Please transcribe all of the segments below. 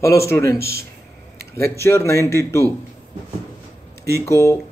Hello students, lecture 92 Eco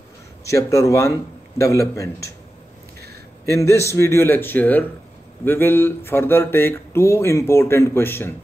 chapter 1 development. In this video lecture we will further take two important questions.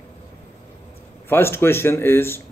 First question is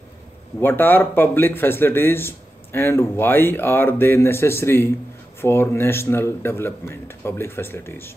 what are public facilities and why are they necessary for national development public facilities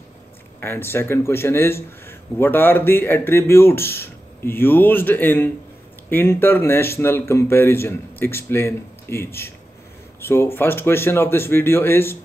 and second question is what are the attributes used in international comparison. Explain each. So first question of this video is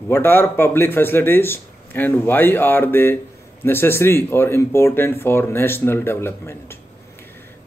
what are public facilities and why are they necessary or important for national development?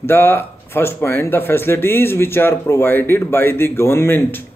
The first point the facilities which are provided by the government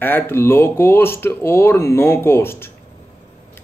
at low cost or no cost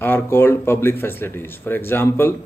are called public facilities. For example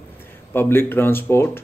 public transport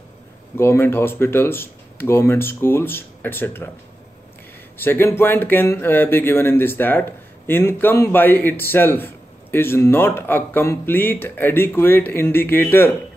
government hospitals government schools etc second point can uh, be given in this that income by itself is not a complete adequate indicator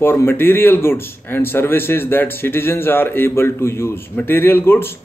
for material goods and services that citizens are able to use. Material goods,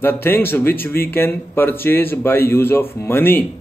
the things which we can purchase by use of money.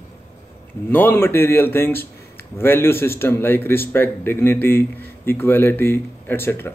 Non material things, value system like respect, dignity, equality, etc.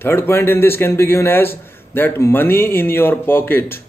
Third point in this can be given as that money in your pocket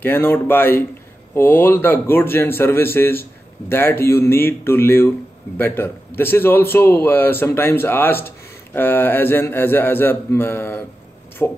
cannot buy all the goods and services that you need to live better. This is also uh, sometimes asked uh, as an as a as a um, uh,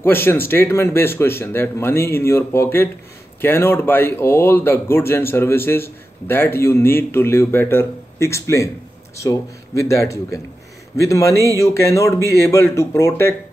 question statement based question that money in your pocket cannot buy all the goods and services that you need to live better. Explain. So with that you can. With money you cannot be able to protect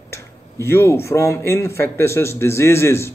you from infectious diseases.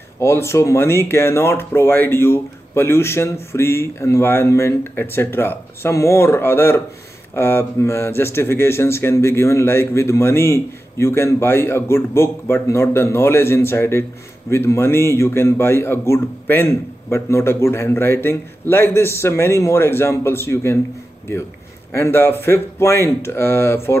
Also money cannot provide you pollution free environment etc some more other uh, justifications can be given like with money you can buy a good book but not the knowledge inside it. With money you can buy a good pen but not a good handwriting. Like this uh, many more examples you can give. And the fifth point uh, for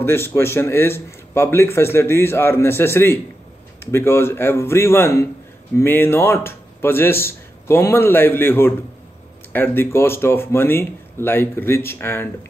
this question is public facilities are necessary because everyone may not possess common livelihood at the cost of money like rich and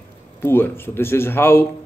poor. So this is how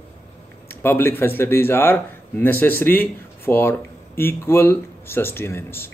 public facilities are necessary for equal sustenance.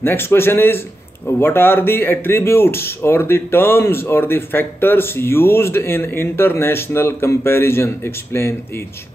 Next question is what are the attributes or the terms or the factors used in international comparison explain each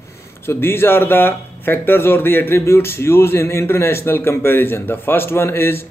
so these are the factors or the attributes used in international comparison the first one is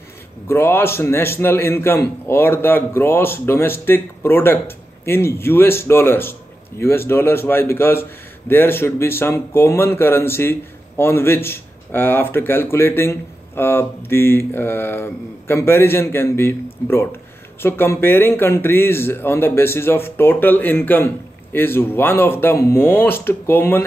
gross national income or the gross domestic product in us dollars US dollars. Why? Because there should be some common currency on which, uh, after calculating, uh, the uh, comparison can be brought. So, comparing countries on the basis of total income is one of the most common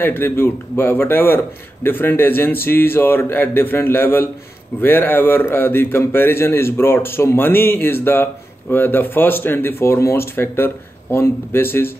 attribute whatever different agencies or at different level wherever uh, the comparison is brought so money is the uh, the first and the foremost factor on basis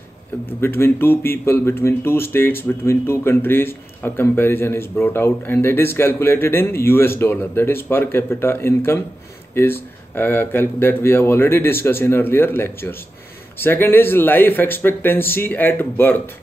between two people, between two states, between two countries, a comparison is brought out and it is calculated in US dollar. That is per capita income is uh, that we have already discussed in earlier lectures. Second is life expectancy at birth.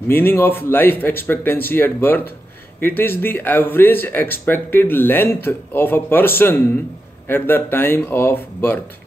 Meaning of life expectancy at birth. It is the average expected length of a person at the time of birth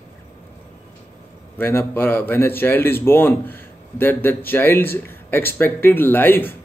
when a child is born that the child's expected life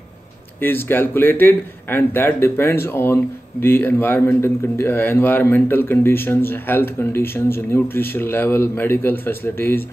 is calculated and that depends on the environmental uh, environmental conditions health conditions nutritional level medical facilities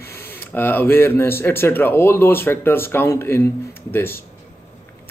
uh, awareness etc all those factors count in this.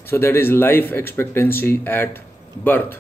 So that is life expectancy at birth.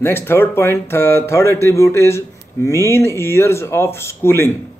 Next third point third attribute is mean years of schooling.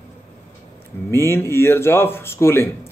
Mean years of schooling.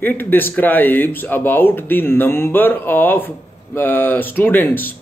It describes about the number of uh, students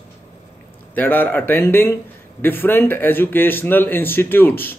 that are attending different educational institutes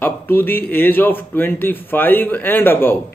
up to the age of 25 and above.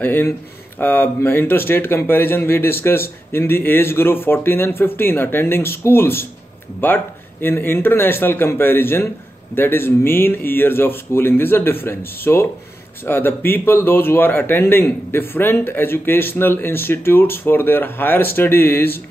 In uh, interstate comparison, we discuss in the age group 14 and 15 attending schools, but in international comparison that is mean years of schooling is a difference so uh, the people those who are attending different educational institutes for their higher studies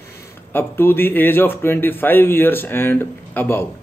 up to the age of 25 years and above.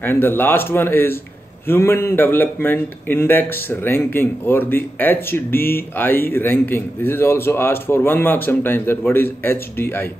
And the last one is human development index ranking or the hdi ranking. This is also asked for one mark sometimes that what is hdi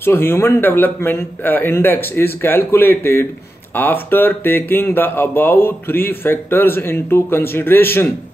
so human development uh, index is calculated after taking the above three factors into consideration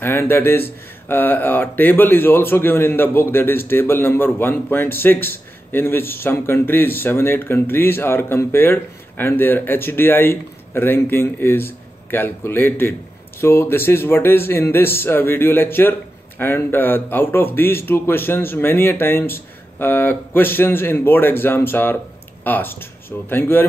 and that is uh, a table is also given in the book. That is table number 1.6 in which some countries 7 8 countries are compared and their HDI ranking is calculated. So this is what is in this uh, video lecture. And uh, out of these two questions many a times uh, questions in board exams are asked. So thank you very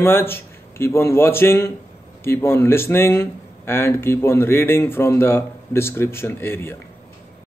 much. Keep on watching. Keep on listening and keep on reading from the description area